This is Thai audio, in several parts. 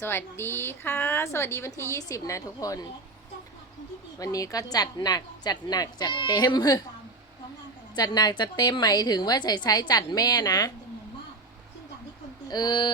สวัสดีค่ะ สวัสดีวันที่ 20 นะทุกคน วันนี้ก็จัดหนักจัดหนักจัดเต็ม จัดหนักจัดเต็มหมายถึงว่าใช้ใช้จัดแม่นะ เออ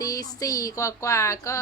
ตีสี่กว่ากว่าก็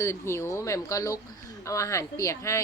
ตื่นหิวแหม่มก็ลุกเอาอาหารเปียกให้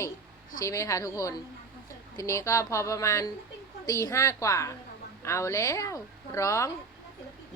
ใช่ไหมคะทุกคน ทีนี้ก็พอประมาณตีห้ากว่า เอาแล้ว ร้อง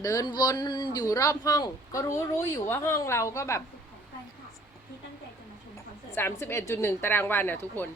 เดินวนอยู่รอบห้อง ก็รู้รู้อยู่ว่าห้องเราก็แบบ31.1ตารางวาน่ะทุกคน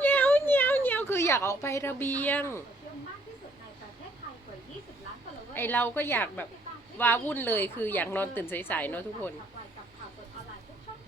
เงี้ยวเงี้ยวเงี้ยวคืออยากออกไประเบียง ไอเราก็อยากแบบว้าวุ่นเลยคืออยากนอนตื่นสายๆเนาะทุกคน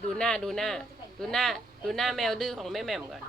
ดูหน้าดูหน้า ดูหน้าดูหน้าแมวดื้อของแม่แหม่มก่อน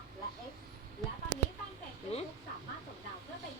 หืม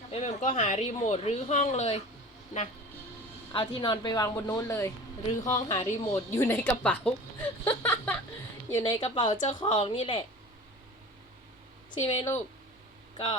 แม่แหม่มก็หารีโมทรื้อห้องเลยนะ เอาที่นอนไปวางบนนู้นเลยรื้อห้องหารีโมทอยู่ในกระเป๋า อยู่ในกระเป๋าเจ้าของนี่แหละ ใช่ไหมลูก ก็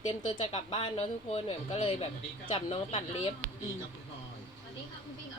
เตรียมตัวจะกลับบ้านเนาะทุกคนแหม่มก็เลยแบบจับน้องตัดเล็บอืม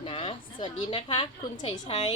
นะ สวัสดีนะคะ คุณชัยชัย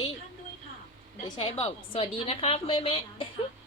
เดี๋ยวใช้บอกสวัสดีนะครับแม่แม่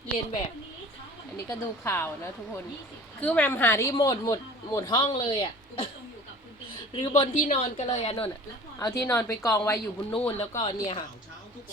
เรียนแบบ อันนี้ก็ดูข่าวนะทุกคน คือแหม่มหารีโมทหมดหมดห้องเลยอะ่ะ หรือบนที่นอนก็เลยอะนนท์อะเอาที่นอนไปกองไว้อยู่บนนู่นแล้วก็เนี่ยค่ะ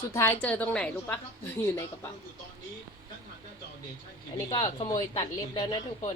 สุดท้ายเจอตรงไหนรู้ปะอยู่ในกระเป๋าอันนี้ก็ขโมยตัดเล็บแล้วนะทุกคน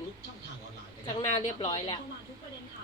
ข้างหน้าเรียบร้อยแล้ว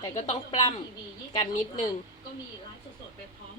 แต่ก็ต้องปล้ำกันนิดนึง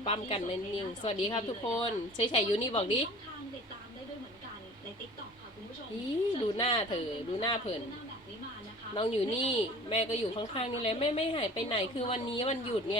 ปล้ำกันนิดนึงสวัสดีครับทุกคนใช้ใช้ยูนี่บอกดิอีดูหน้าเธอ ดูหน้าเผิน น้องอยู่นี่ แม่ก็อยู่ข้างๆนี่เลยแม่ไม่หายไปไหนคือวันนี้วันหยุดไง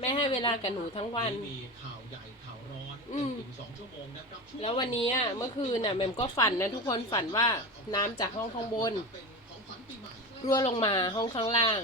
แม่ให้เวลากับหนูทั้งวัน มีข่าวใหญ่ข่าวร้อนอืม ถึงสองชั่วโมงนะครับช่งแล้ววันนี้อะเมื่อคืนน่ะแม่มก็ฝันนะทุกคนฝันว่าน้ำจากห้องข้างบน เป็นของขวัญปีใหม่รั่วลงมาห้องข้างล่าง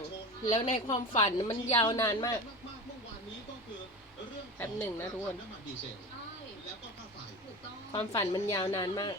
แล้วในความฝันมันยาวนานมาก มากๆเมื่อวานนี้ก็คือเรื่องแป๊บหนึ่งนะทุกคนน้ำมันดีเซลแล้วก็ค่าไฟ ความฝันมันยาวนานมาก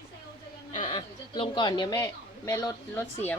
อะอะลงก่อนเดี๋ยวแม่ แม่ลดลดเสียง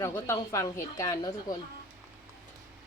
เราก็ต้องฟังเหตุการณ์เนาะทุกคน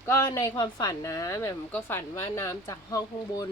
ก็ในความฝันนะแหม่มก็ฝันว่าน้ำจากห้องข้างบน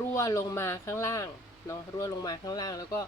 รั่วลงมาข้างล่างเนาะรั่วลงมาข้างล่าง แล้วก็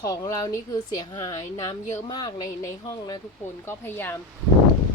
ของเรานี่คือเสียหายน้ำเยอะมากในในห้องนะทุกคนก็พยายาม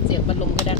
เสียงพัดลมก็ได้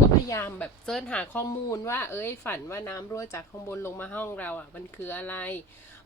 ก็พยายามแบบเสิร์ชหาข้อมูลว่า เอ้ยฝันว่าน้ำรั่วจากข้างบนลงมาห้องเราอะ มันคืออะไร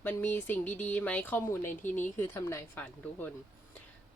มันมีสิ่งดีๆไหมข้อมูลในที่นี้คือทำนายฝันทุกคน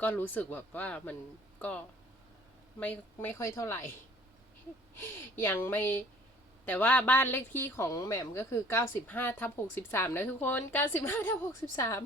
ก็รู้สึกแบบว่ามันก็ไม่ไม่ค่อยเท่าไหร่ ยังไม่แต่ว่าบ้านเลขที่ของแหม่มก็คือ 95ทับ63 นะทุกคน 95ทับ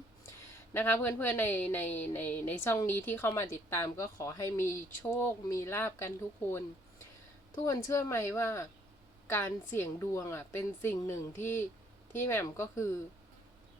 63 นะคะ เพื่อนๆในในในในช่องนี้ที่เข้ามาติดตามก็ขอให้มีโชคมีลาบกันทุกคน ทุกคนเชื่อไหมว่าการเสี่ยงดวงอะเป็นสิ่งหนึ่งที่ที่แหม่มก็คือ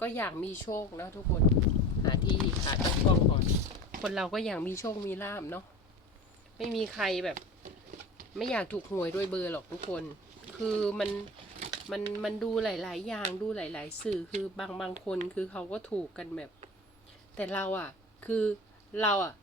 ก็อยากมีโชคนะทุกคนหาที่หาตั้งกล้องก่อน คนเราก็อยากมีโชคมีลาบเนาะไม่มีใครแบบ ไม่อยากถูกหวยด้วยเบอร์หรอกทุกคน คือมันมันมันดูหลาย ๆ อย่างดูหลาย ๆ สื่อคือบางบางคนคือเขาก็ถูกกันแบบ แต่เราอะ คือเราอะ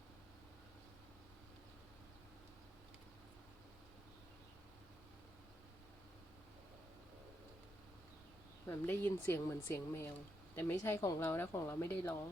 แบบได้ยินเสียงเหมือนเสียงแมว แต่ไม่ใช่ของเรานะของเราไม่ได้ร้อง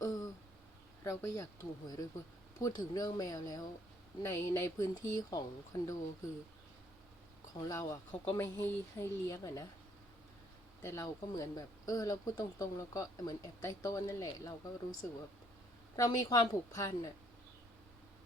เออ เราก็อยากถูกหวยด้วยเว้ยพูดถึงเรื่องแมวแล้ว ในในพื้นที่ของคอนโดคือ ของเราอะเขาก็ไม่ให้ให้เลี้ยงอะนะแต่เราก็เหมือนแบบ เออ เราพูดตรงๆ แล้วก็เหมือนแอบใต้โต้นนั่นแหละ เราก็รู้สึกว่าเรามีความผูกพันอะ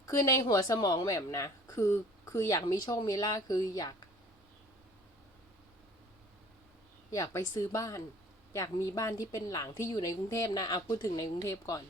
คือในหัวสมองแหม่มนะ คือ คืออยากมีโชค มีลาคืออยาก อยากไปซื้อบ้าน อยากมีบ้านที่เป็นหลังที่อยู่ในกรุงเทพนะเอาพูดถึงในกรุงเทพก่อน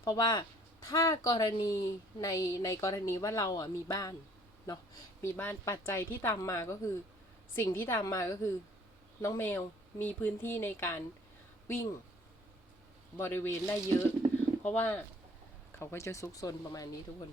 เพราะว่าถ้ากรณีในในกรณีว่าเราอะมีบ้านเนาะมีบ้านปัจจัยที่ตามมาก็คือ สิ่งที่ตามมาก็คือ น้องแมวมีพื้นที่ในการวิ่งบริเวณได้เยอะ เพราะว่าเขาก็จะซุกซนประมาณนี้ทุกคน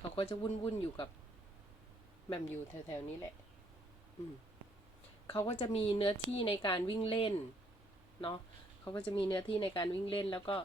เขาก็จะวุ่นวุ่นอยู่กับแบมอยู่แถวๆนี้แหละ อืมเขาก็จะมีเนื้อที่ในการวิ่งเล่น เนาะเขาก็จะมีเนื้อที่ในการวิ่งเล่น แล้วก็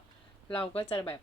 เราก็จะแบบ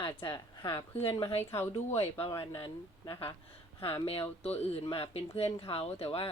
อาจจะหาเพื่อนมาให้เขาด้วยประมาณนั้นนะคะ หาแมวตัวอื่นมาเป็นเพื่อนเขาแต่ว่า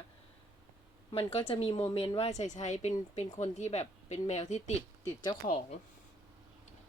มันก็จะมีโมเมนต์ว่าใช้ใช้เป็นเป็นคนที่แบบเป็นแมวที่ติดติดเจ้าของ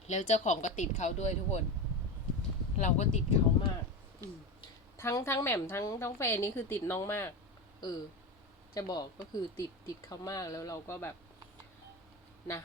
แล้วเจ้าของก็ติดเขาด้วยทุกคน เราก็ติดเขามากอืทั้งทั้งแหม่มทั้งทั้งเฟนนี่คือติดน้องมาก เออ จะบอกก็คือติดติดเขามากแล้วเราก็แบบ นะ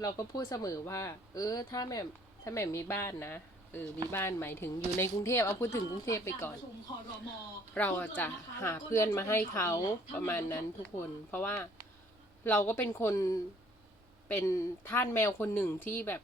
เราก็พูดเสมอว่า เออ ถ้าแหม่มถ้าแหม่มมีบ้านนะเออมีบ้านหมายถึงอยู่ในกรุงเทพเอาพูดถึงกรุงเทพไปก่อน เราอะจะหาเพื่อนมาให้เขาประมาณนั้นทุกคน เพราะว่าเราก็เป็นคนเป็นท่านแมวคนหนึ่งที่แบบ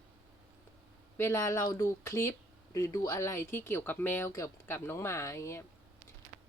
เวลาเราดูคลิป หรือดูอะไรที่เกี่ยวกับแมวเกี่ยวกับน้องหมาอย่างเงี้ย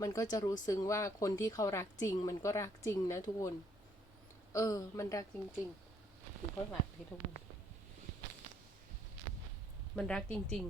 มันก็จะรู้ซึ้งว่าคนที่เขารักจริง มันก็รักจริงนะทุกคน เออ มันรักจริง ๆ ดูข้างหลังให้ทุกคนมันรักจริง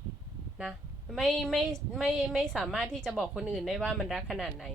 ๆ นะไม่ไม่ไม่ไม่สามารถที่จะบอกคนอื่นได้ว่ามันรักขนาดไหน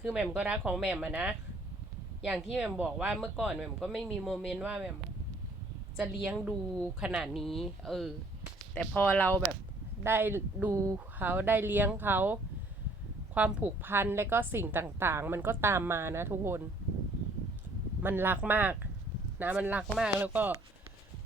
คือแหม่มก็รักของแหม่มอะนะ อย่างที่แหม่มบอกว่าเมื่อก่อนแหม่มก็ไม่มีโมเมนต์ว่าแหม่มจะเลี้ยงดูขนาดนี้ เออ แต่พอเราแบบได้ดูเขาได้เลี้ยงเขา ความผูกพันและก็สิ่งต่างๆ มันก็ตามมานะทุกคน มันรักมาก นะมันรักมากแล้วก็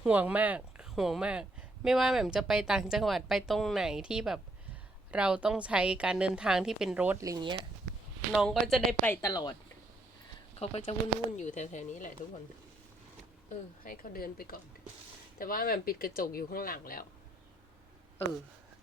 ห่วงมากห่วงมาก ไม่ว่าแบบจะไปต่างจังหวัดไปตรงไหนที่แบบเราต้องใช้การเดินทางที่เป็นรถอะไรเงี้ยน้องก็จะได้ไปตลอด เขาก็จะวุ่นๆอยู่แถวๆนี้แหละทุกคน เออ ให้เขาเดินไปก่อน แต่ว่ามันปิดกระจกอยู่ข้างหลังแล้ว เออ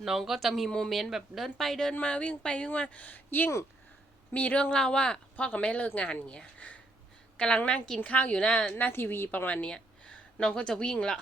น้องก็จะมีโมเมนต์แบบเดินไปเดินมาวิ่งไปวิ่งมา ยิ่งมีเรื่องเล่าว่า พ่อกับแม่เลิกงานอย่างเงี้ย กำลังนั่งกินข้าวอยู่หน้าหน้าทีวีประมาณเนี้ยน้องก็จะวิ่งละ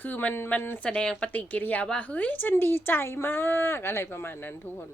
คือมันมันแสดงปฏิกิริยาว่า เฮ้ย ฉันดีใจมากอะไรประมาณนั้นทุกคน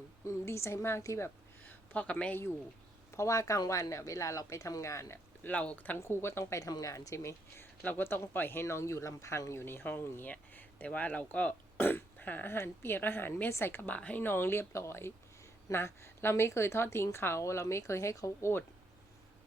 ดีใจมากที่แบบพ่อกับแม่อยู่ เพราะว่ากลางวันเนี่ยเวลาเราไปทำงานเนี่ยเราทั้งคู่ก็ต้องไปทำงานใช่ไหม เราก็ต้องปล่อยให้น้องอยู่ลำพังอยู่ในห้องอย่างเงี้ย แต่ว่าเราก็หาอาหารเปียกอาหารเม็ดใส่กระบะให้น้องเรียบร้อยนะ เราไม่เคยทอดทิ้งเขา เราไม่เคยให้เขาอด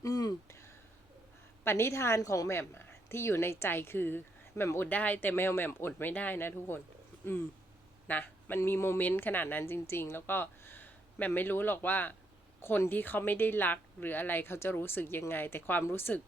อืม ปณิธานของแหม่มที่อยู่ในใจคือแหม่มอดได้ แต่แมวแหม่มอดไม่ได้นะทุกคน อืมนะมันมีโมเมนต์ขนาดนั้นจริง ๆ แล้วก็แหม่มไม่รู้หรอกว่า คนที่เขาไม่ได้รัก หรืออะไรเขาจะรู้สึกยังไง แต่ความรู้สึก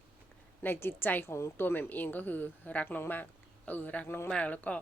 ในจิตใจของตัวแหม่มเองก็คือรักน้องมาก เออ รักน้องมาก แล้วก็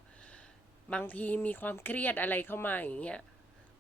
บางทีมีความเครียดอะไรเข้ามาอย่างเงี้ย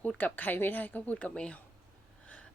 พูดกับใครไม่ได้ก็พูดกับแมว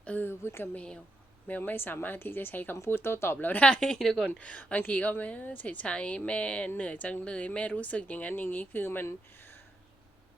เออ พูดกับแมว แมวไม่สามารถที่จะใช้คำพูดโต้ตอบเราได้ ทุกคน บางทีก็แม่ใช้ใช้แม่เหนื่อยจังเลย แม่รู้สึกอย่างนั้นอย่างนี้คือมัน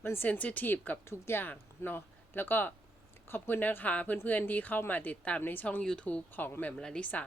มันเซนซิทีฟกับทุกอย่างเนาะแล้วก็ขอบคุณนะคะเพื่อนๆที่เข้ามาติดตามในช่อง YouTube ของแหม่มลาลิสา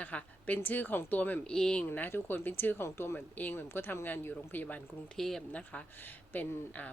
นะคะ เป็นชื่อของตัวแหม่มเองนะทุกคนเป็นชื่อของตัวแหม่มเองแหม่มก็ทำงานอยู่โรงพยาบาลกรุงเทพนะคะ เป็น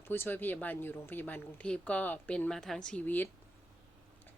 ผู้ช่วยพยาบาลอยู่โรงพยาบาลกรุงเทพก็เป็นมาทั้งชีวิต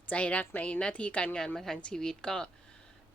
ใจรักในหน้าที่การงานมาทั้งชีวิตก็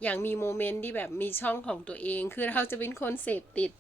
อย่างมีโมเมนต์ที่แบบมีช่องของตัวเอง คือเราจะเป็นคนเสพติด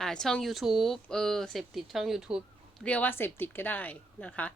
อ่าช่อง YouTube เออเสพติดช่อง YouTube เรียกว่าเสพติดก็ได้นะคะ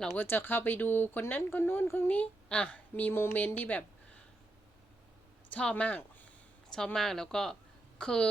เราก็จะเข้าไปดูคนนั้นคนนู้นคนนี้ อะ มีโมเมนต์ที่แบบชอบมาก ชอบมากแล้วก็คือ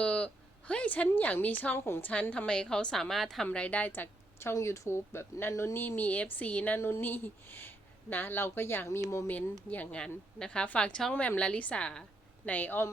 เฮ้ยฉันอยากมีช่องของฉันทำไมเขาสามารถทำไรายได้จากช่อง YouTube แบบนั่นนู่นนี่มี FC นั่นนู่นนี่ นะเราก็อยากมีโมเมนต์อย่างนั้นนะคะ ฝากช่องแหม่มลลิสาในอ้อม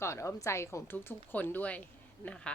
กอดอ้อมใจของทุกๆคนด้วยนะคะ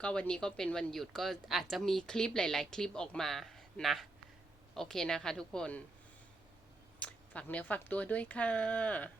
ก็วันนี้ก็เป็นวันหยุดก็อาจจะมีคลิปหลาย ๆ คลิปออกมานะ โอเคนะคะทุกคน ฝากเนื้อฝากตัวด้วยค่ะ